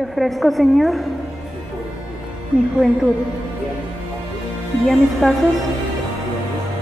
ofrezco, Señor, mi juventud. Guía mis pasos,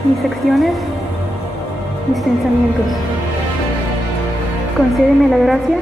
mis acciones, mis pensamientos. Concédeme la gracia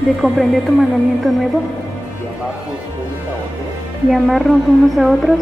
de comprender tu mandamiento nuevo y amarnos unos a otros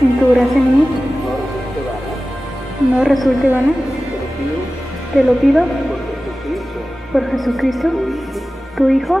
en tu gracia en mí no resulte vana. Te lo pido por Jesucristo, tu Hijo,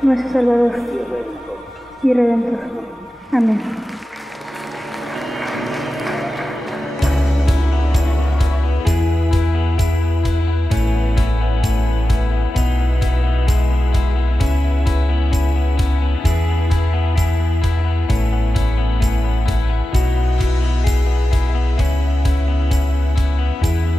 nuestro Salvador y Redentor. Amén.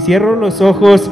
Cierro los ojos,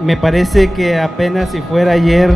me parece que apenas si fuera ayer,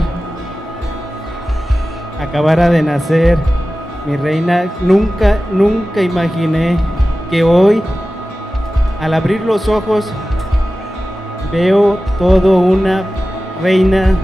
acabara de nacer mi reina, nunca, nunca imaginé que hoy, al abrir los ojos, veo todo una reina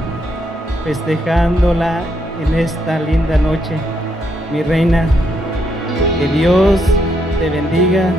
festejándola en esta linda noche. Mi reina, que Dios te bendiga,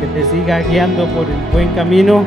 que te siga guiando por el buen camino.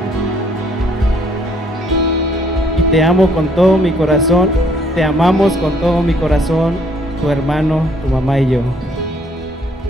Y te amo con todo mi corazón, te amamos con todo mi corazón, tu hermano, tu mamá y yo.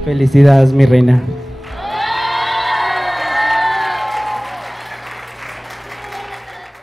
Felicidades, mi reina.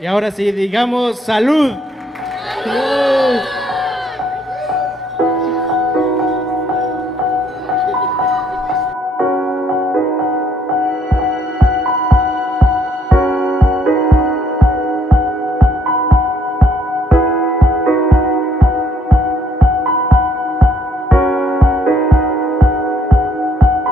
Y ahora sí, digamos salud. salud.